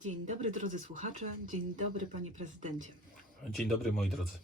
Dzień dobry drodzy słuchacze, dzień dobry panie prezydencie. Dzień dobry moi drodzy.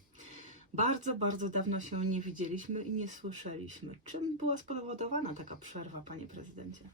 Bardzo, bardzo dawno się nie widzieliśmy i nie słyszeliśmy. Czym była spowodowana taka przerwa, panie prezydencie?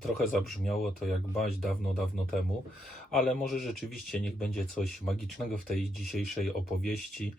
Trochę zabrzmiało to jak baś dawno, dawno temu, ale może rzeczywiście niech będzie coś magicznego w tej dzisiejszej opowieści.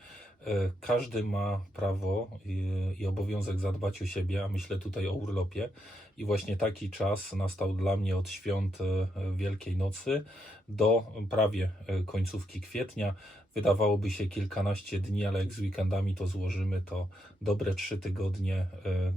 E, Każdy ma prawo i, obowiązek zadbać o siebie, a myślę tutaj o urlopie. I właśnie taki czas nastał dla mnie od świąt e, Wielkiej Nocy do prawie e, końcówki kwietnia. Wydawałoby się kilkanaście dni, ale jak z weekendami to złożymy, to dobre trzy tygodnie,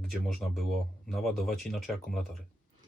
gdzie można było naładować inaczej akumulatory.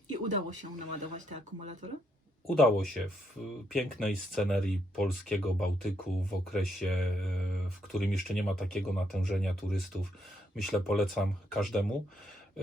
I udało się naładować te akumulatory? Udało się w pięknej scenerii polskiego Bałtyku w okresie, e, w którym jeszcze nie ma takiego natężenia turystów. Myślę, polecam każdemu. E,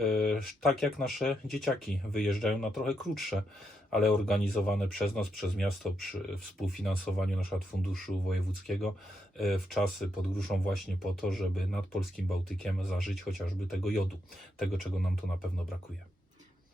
Tak jak nasze dzieciaki wyjeżdżają na trochę krótsze, ale organizowane przez nas, przez miasto, przy współfinansowaniu na przykład Funduszu Wojewódzkiego e, w czasy pod gruszą właśnie po to, żeby nad polskim Bałtykiem zażyć chociażby tego jodu, tego czego nam tu na pewno brakuje.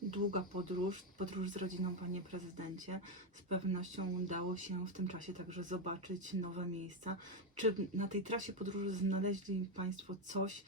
Długa podróż, podróż z rodziną, panie prezydencie. Z pewnością udało się w tym czasie także zobaczyć nowe miejsca. Czy na tej trasie podróży znaleźli państwo coś,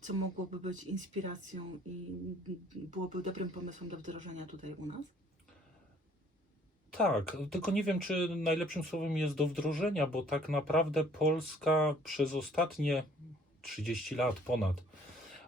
co mogłoby być inspiracją i byłoby dobrym pomysłem do wdrożenia tutaj u nas? Tak, tylko nie wiem, czy najlepszym słowem jest do wdrożenia, bo tak naprawdę Polska przez ostatnie 30 lat ponad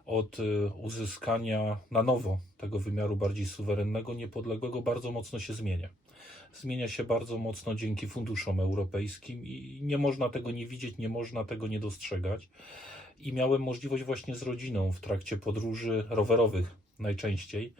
od y, uzyskania na nowo tego wymiaru bardziej suwerennego, niepodległego bardzo mocno się zmienia. Zmienia się bardzo mocno dzięki funduszom europejskim i nie można tego nie widzieć, nie można tego nie dostrzegać. I miałem możliwość właśnie z rodziną w trakcie podróży rowerowych najczęściej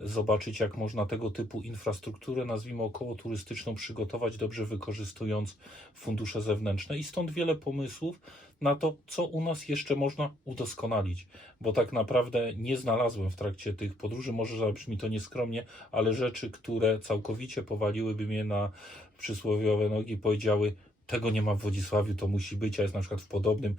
zobaczyć, jak można tego typu infrastrukturę, nazwijmy około turystyczną, przygotować dobrze wykorzystując fundusze zewnętrzne. I stąd wiele pomysłów na to, co u nas jeszcze można udoskonalić, bo tak naprawdę nie znalazłem w trakcie tych podróży, może zabrzmi to nieskromnie, ale rzeczy, które całkowicie powaliłyby mnie na przysłowiowe nogi, powiedziały, tego nie ma w Wodzisławiu, to musi być, a jest na przykład w podobnym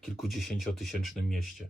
kilkudziesięciotysięcznym mieście.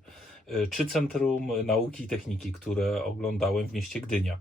Czy Centrum Nauki i Techniki, które oglądałem w mieście Gdynia.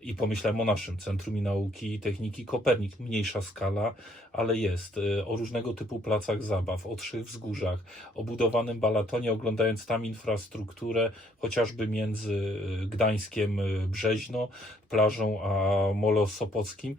I pomyślałem o naszym Centrum Nauki i Techniki Kopernik. Mniejsza skala, ale jest. Y, O różnego typu placach zabaw, o trzech wzgórzach, o budowanym Balatonie, oglądając tam infrastrukturę, chociażby między Gdańskiem Brzeźno, plażą a Molo Sopockim.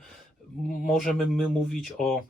Możemy my mówić o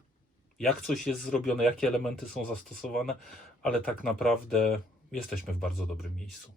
jak coś jest zrobione, jakie elementy są zastosowane, ale tak naprawdę jesteśmy w bardzo dobrym miejscu.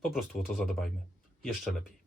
Po prostu o to zadbajmy. Jeszcze lepiej.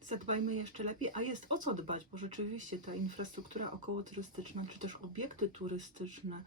Zadbajmy jeszcze lepiej, a jest o co dbać, bo rzeczywiście ta infrastruktura okołoturystyczna, czy też obiekty turystyczne,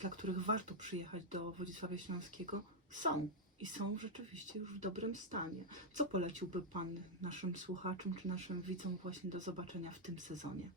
dla których warto przyjechać do Wodzisławia Śląskiego, są i są rzeczywiście już w dobrym stanie. Co poleciłby Pan naszym słuchaczom czy naszym widzom właśnie do zobaczenia w tym sezonie?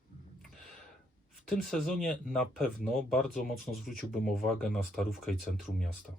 W tym sezonie na pewno bardzo mocno zwróciłbym uwagę na Starówkę i centrum miasta.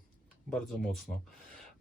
Bardzo mocno.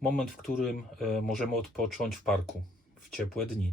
Moment, w którym e, możemy odpocząć w parku w ciepłe dni.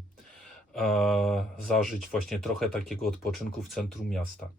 E, zażyć właśnie trochę takiego odpoczynku w centrum miasta.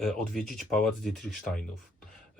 E, odwiedzić pałac Dietrichsteinów.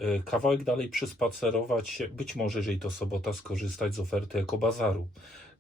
E, kawałek dalej przyspacerować być może, jeżeli to sobota, skorzystać z oferty ekobazaru,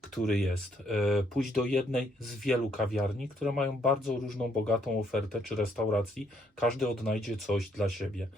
który jest. E, pójść do jednej z wielu kawiarni, które mają bardzo różną, bogatą ofertę, czy restauracji. Każdy odnajdzie coś dla siebie.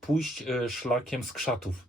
Pójść e, szlakiem z krzatów,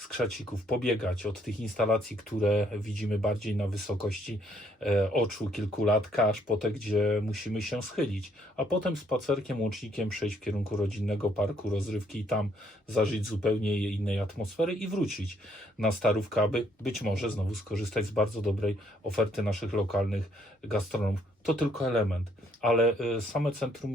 z krzacików, pobiegać od tych instalacji, które widzimy bardziej na wysokości e, oczu kilkulatka, aż po te, gdzie musimy się schylić, a potem spacerkiem, łącznikiem przejść w kierunku rodzinnego parku rozrywki i tam zażyć zupełnie innej atmosfery i wrócić na Starówkę, aby być może znowu skorzystać z bardzo dobrej oferty naszych lokalnych gastronomów. To tylko element, ale e, same centrum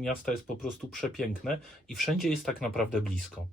miasta jest po prostu przepiękne i wszędzie jest tak naprawdę blisko.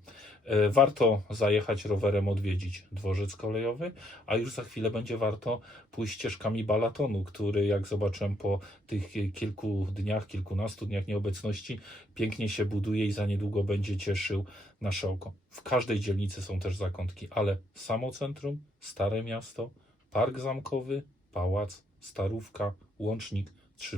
E, Warto zajechać rowerem, odwiedzić dworzec kolejowy, a już za chwilę będzie warto pójść ścieżkami balatonu, który jak zobaczyłem po tych kilku dniach, kilkunastu dniach nieobecności, pięknie się buduje i za niedługo będzie cieszył nasze oko. W każdej dzielnicy są też zakątki, ale samo centrum, Stare Miasto, Park Zamkowy, Pałac, Starówka, Łącznik, Trzy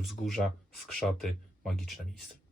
Wzgórza, Skrzaty, magiczne miejsce.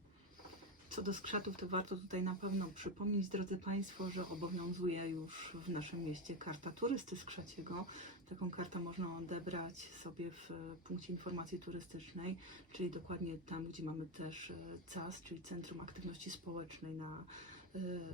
Co do skrzatów, to warto tutaj na pewno przypomnieć, drodzy Państwo, że obowiązuje już w naszym mieście karta turysty Skrzaciego. Taką kartę można odebrać sobie w punkcie informacji turystycznej, czyli dokładnie tam, gdzie mamy też e, CAS, czyli Centrum Aktywności Społecznej na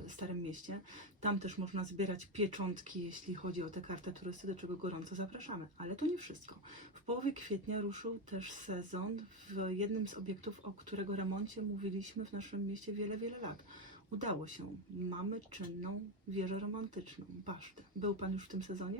Starym Mieście. Tam też można zbierać pieczątki, jeśli chodzi o tę kartę turysty, do czego gorąco zapraszamy. Ale to nie wszystko. W połowie kwietnia ruszył też sezon w jednym z obiektów, o którego remoncie mówiliśmy w naszym mieście wiele, wiele lat. Udało się. Mamy czynną wieżę romantyczną, basztę. Był Pan już w tym sezonie?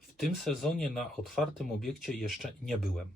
W tym sezonie na otwartym obiekcie jeszcze nie byłem.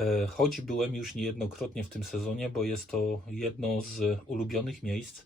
E, Choć byłem już niejednokrotnie w tym sezonie, bo jest to jedno z ulubionych miejsc,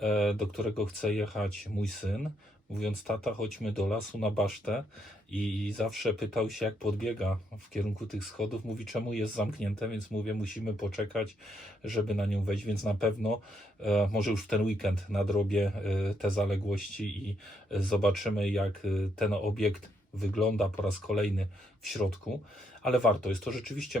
do którego chce jechać mój syn. Mówiąc, tata, chodźmy do lasu na basztę. I zawsze pytał się, jak podbiega w kierunku tych schodów. Mówi, czemu jest zamknięte, więc mówię, musimy poczekać, żeby na nią wejść. Więc na pewno, e, może już w ten weekend nadrobię e, te zaległości i e, zobaczymy, jak e, ten obiekt wygląda po raz kolejny w środku, ale warto. Jest to rzeczywiście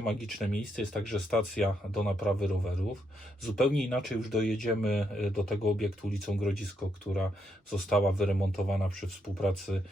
magiczne miejsce. Jest także stacja do naprawy rowerów. Zupełnie inaczej już dojedziemy e, do tego obiektu ulicą Grodzisko, która została wyremontowana przy współpracy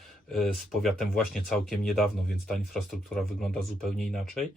z powiatem właśnie całkiem niedawno, więc ta infrastruktura wygląda zupełnie inaczej.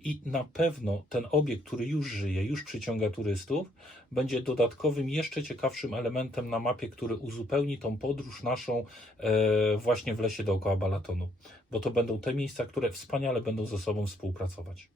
I na pewno ten obiekt, który już żyje, już przyciąga turystów, będzie dodatkowym, jeszcze ciekawszym elementem na mapie, który uzupełni tą podróż naszą e, właśnie w lesie dookoła Balatonu. Bo to będą te miejsca, które wspaniale będą ze sobą współpracować.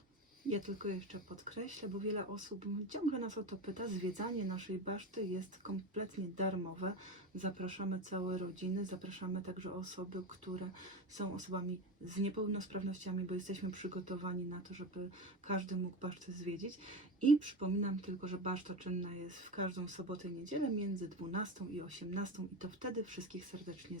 Ja tylko jeszcze podkreślę, bo wiele osób ciągle nas o to pyta. Zwiedzanie naszej baszty jest kompletnie darmowe. Zapraszamy całe rodziny, zapraszamy także osoby, które są osobami z niepełnosprawnościami, bo jesteśmy przygotowani na to, żeby każdy mógł basztę zwiedzić. I przypominam tylko, że baszta czynna jest w każdą sobotę i niedzielę między 12 i 18 i to wtedy wszystkich serdecznie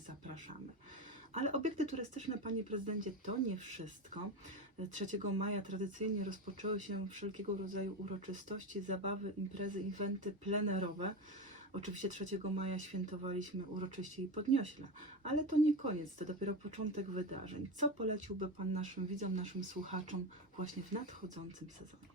zapraszamy. Ale obiekty turystyczne, panie prezydencie, to nie wszystko. 3 maja tradycyjnie rozpoczęły się wszelkiego rodzaju uroczystości, zabawy, imprezy, eventy plenerowe. Oczywiście 3 maja świętowaliśmy uroczyście i podniośle, ale to nie koniec, to dopiero początek wydarzeń. Co poleciłby Pan naszym widzom, naszym słuchaczom właśnie w nadchodzącym sezonie?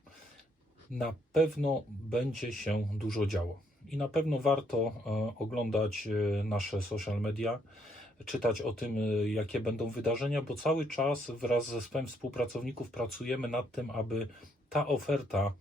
Na pewno będzie się dużo działo i na pewno warto e, oglądać e, nasze social media, czytać o tym, e, jakie będą wydarzenia, bo cały czas wraz z zespołem współpracowników pracujemy nad tym, aby ta oferta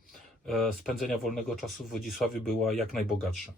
e, spędzenia wolnego czasu w Wodzisławiu była jak najbogatsza.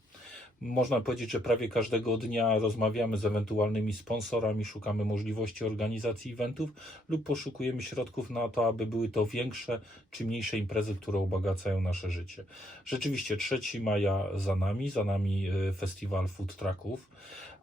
Można powiedzieć, że prawie każdego dnia rozmawiamy z ewentualnymi sponsorami, szukamy możliwości organizacji eventów lub poszukujemy środków na to, aby były to większe czy mniejsze imprezy, które ubogacają nasze życie. Rzeczywiście 3 maja za nami, za nami e, festiwal food trucków,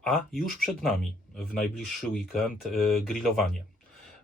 a już przed nami w najbliższy weekend e, grillowanie.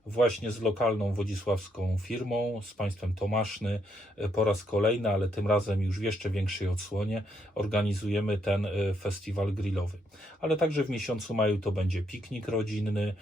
Właśnie z lokalną wodzisławską firmą, z państwem Tomaszny, e, po raz kolejny, ale tym razem już w jeszcze większej odsłonie, organizujemy ten e, festiwal grillowy. Ale także w miesiącu maju to będzie piknik rodzinny,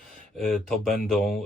to będą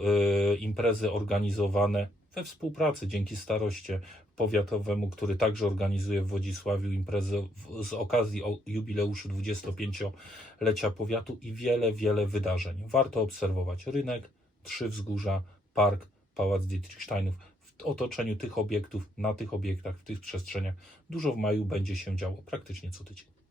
imprezy organizowane we współpracy dzięki staroście powiatowemu, który także organizuje w Wodzisławiu imprezę z okazji jubileuszu 25-lecia powiatu i wiele, wiele wydarzeń. Warto obserwować rynek, trzy wzgórza, park, pałac Dietrichsteinów. W otoczeniu tych obiektów, na tych obiektach, w tych przestrzeniach dużo w maju będzie się działo, praktycznie co tydzień.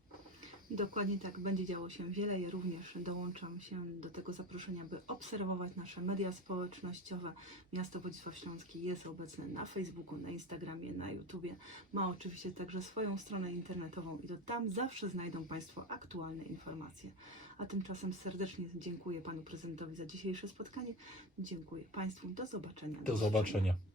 Dokładnie tak, będzie działo się wiele. Ja również dołączam się do tego zaproszenia, by obserwować nasze media społecznościowe. Miasto Wodzisław Śląski jest obecne na Facebooku, na Instagramie, na YouTubie. Ma oczywiście także swoją stronę internetową i to tam zawsze znajdą Państwo aktualne informacje. A tymczasem serdecznie dziękuję Panu Prezydentowi za dzisiejsze spotkanie. Dziękuję Państwu. Do zobaczenia. Do zobaczenia.